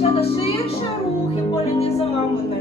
Дівчата ширше рухи, політи за мамою на